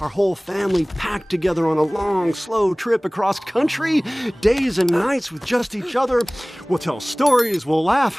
Our whole family packed together on a long, slow trip across country, days and nights with just each other. We'll tell stories, we'll laugh.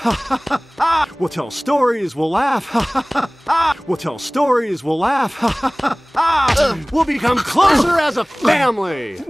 we'll tell stories, we'll laugh. we'll tell stories, we'll laugh. we'll become closer as a family.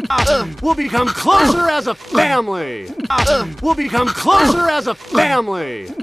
We'll become closer as a family. We'll become closer as a family.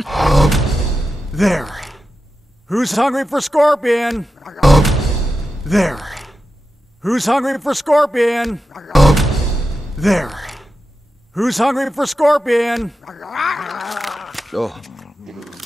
There. Who's hungry for scorpion? There. Who's hungry for scorpion? There. Who's hungry for scorpion? Oh,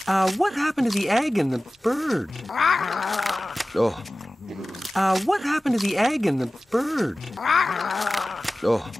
Uh, what happened to the egg and the bird? oh, Uh, what happened to the egg and the bird? oh.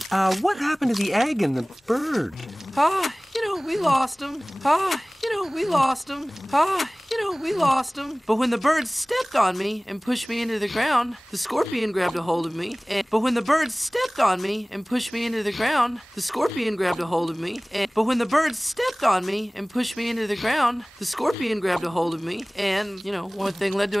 Uh, what happened to the egg and the bird? Ah, you know, we lost him. Ah, you know, we lost him. Ah, we lost him. But when the bird stepped on me and pushed me into the ground, the scorpion grabbed a hold of me. And, but when the bird stepped on me and pushed me into the ground, the scorpion grabbed a hold of me. And, but when the bird stepped on me and pushed me into the ground, the scorpion grabbed a hold of me. And, you know, one thing led to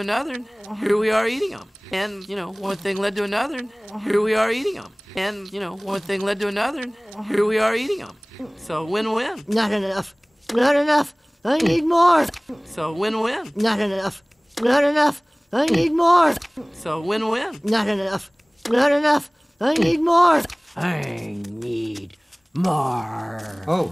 another. and Here we are eating them. And, you know, one thing led to another. and Here we are eating them. And, you know, one thing led to another. and Here we are eating them. So win-win. Not enough. Not enough. I need more. So win-win. Not enough. Not enough. I need more. So win-win. Not enough. Not enough. I need more. I need more. Oh,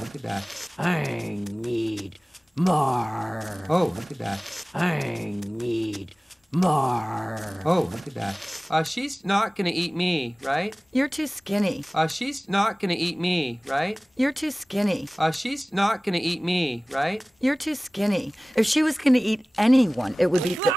look at that. I need more. Oh, look at that. I need more. Oh, look at that. Uh, she's not gonna eat me, right? You're too skinny. Uh, she's not gonna eat me, right? You're too skinny. Uh, she's not gonna eat me, right? You're too skinny. If she was going to eat anyone, it would be. The-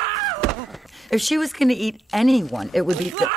if she was going to eat anyone, it would be. The-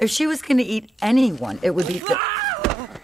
if she was going to eat anyone, it would be. The-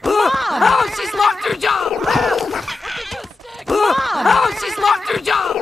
Oh, she's locked her jaw! Oh, she's locked her jaw!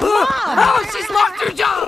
Oh, she's locked her jaw!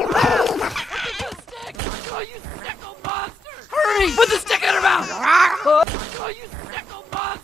Oh, you sickle monster! Hurry! Put the stick in her mouth! Oh, you sickle monster!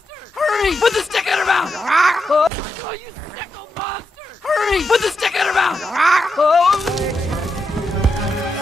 Hurry! Put the stick in her mouth! Oh, you sickle monster! Hurry! Put the stick in her mouth! Oh.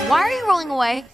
Why are you rolling away?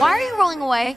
Why are you rolling away?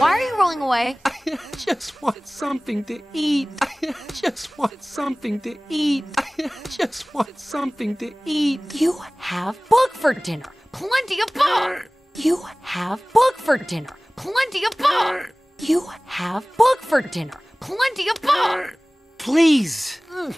Why are you rolling away? I just want something to eat. I just want something to eat. I just want something to eat. You have bug for dinner. Plenty of bug. You have bug for dinner. Plenty of bug. You have bug for dinner. Plenty of bug. Please. Mm.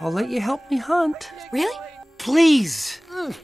I'll let you help me hunt. Really? Please. Mm.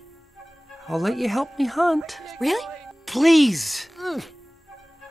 I'll let you help me hunt. Really? Please. Mm.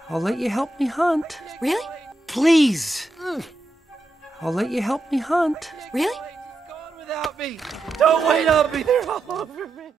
I'll let you help me hunt. Really? Please. I'll let you help me hunt. Really? Without me! Don't wait on me! They're all over me!